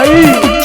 ભાઈ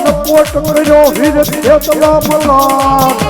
નપોટ કર્યો વીર ખેતલા મલા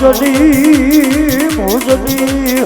ભુજની ભુજની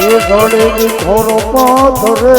એ ગળેની ઘોરો પાથરે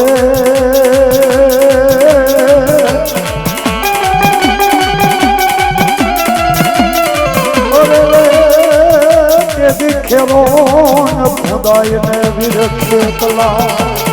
ન ખુદાય ને વિરખે કલા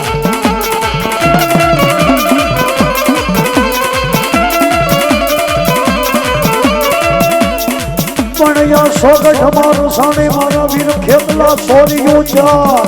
પણ યા સોગઠ મારું સાણે મારા વીર ખેતલા સોરીઓ ચા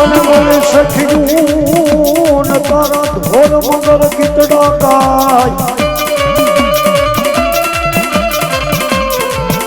અને બોલે સખીયું તારા ધોર મગર ગીતડા કાય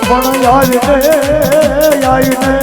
પણ આવીને આવીને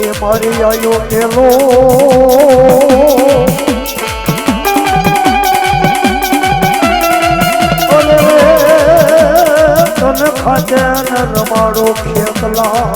એ મારી આયો કેલો ને રમાડો ખેતલા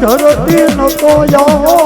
ધરતી નતો યાદ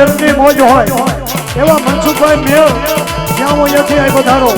મનસુખભાઈ મોજ હોય. એવા મનસુખભાઈ મેળ જ્યાં હું અહીંયાથી આવ્યો ધારો.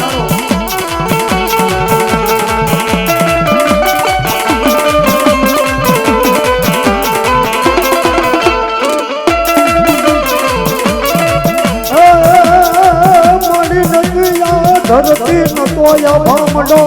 ધરતી નતો ભામડો.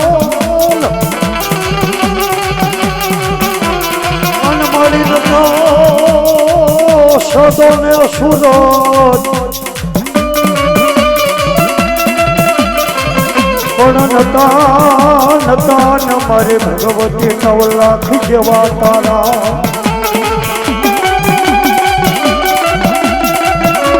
અનમળી નતો સદો ને સુરત પણ નતા નતા ન મારે ભગવતી નવ લાખ જેવા તારા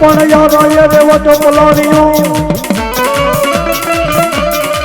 પણ યાર એ રેવત બોલાણીઓ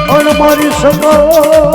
અને મારી સંગત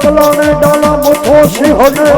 પલાણે ડાલા મુઠો સિંહને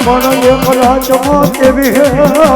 પણ એ કલાચમાં કેવી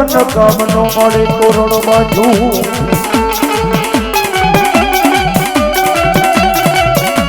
નકામનો મારી તોરણ બાજુ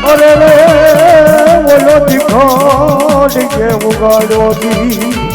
અરે રે, ઓલો દીખો ડીકે ઉગાડ્યો દી?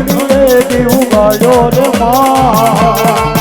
દીકરીએ દેવું ગાયો રે માં.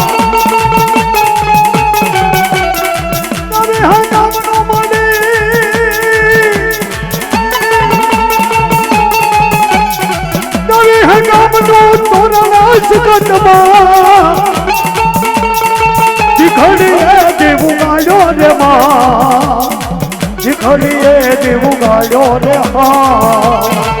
શીખડીએ દેવું ગાડ્યો રે હા.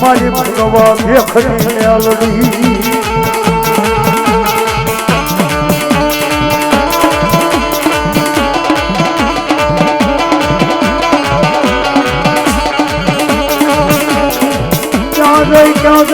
મારી ભગવા ભેખની મેલડી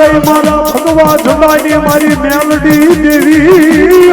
ગઈ મારા ભગવા જુલાની મારી મેલડી દેવી.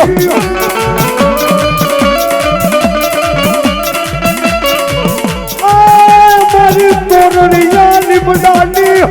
મારી તોરણિયા લીમડાની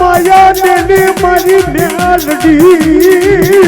માયા દેવી મારી મેલડી.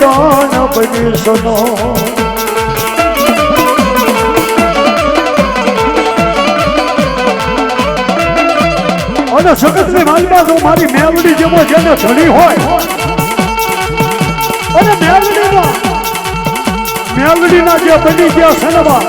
દેવડાન બની સનો. અને જગતની વાલમાં તો મારી મેલડી જેવો જેને ધણી હોય, અને મેલડીના મેલડીના જે બની ગયા સનવા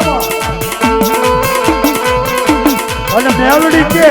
અને મેલડી કે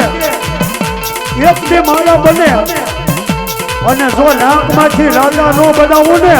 એક બે માળા બને અને જો નાકમાંથી રાજા નો બનાવું ને,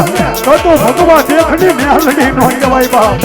તો તો ભગવાન દેખની મેળવણી નો કહેવાય બાપ.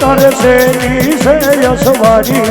તારે શેરી છે યશવારી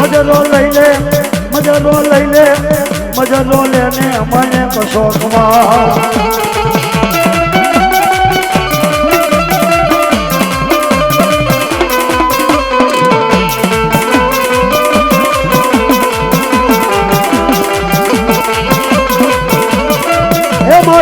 મજરો લઈ લે, મજરો લઈ લે, મજરો લેને મને કશોકમાં હે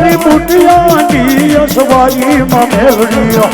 મારી બુટિયાની યશવારી મેળ્યો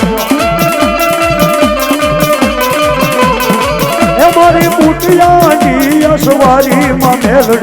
એ મારી બુટિયાની યશવારી મેળ્યો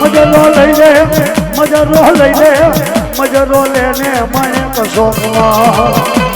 મજરો લઈ લે મજરો લઈ લે મજરો લેને મને કશોકમાં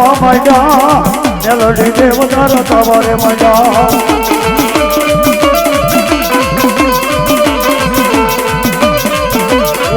માન મજા. મેલડી દેવદાર તાવા રે માંડ્યા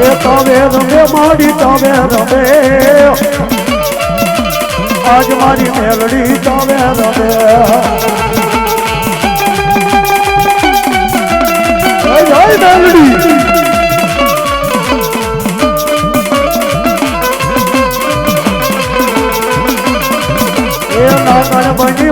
એ તવે રમે મારી તમે રમે. આજ મારી મેલડી તમે રમે. મેલડી.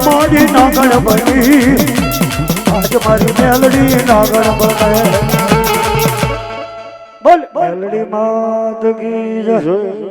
મોડી નાગણ બની. આજ મારી મેલડી નાગણ બને. બોલ. મેલડી માત કી જય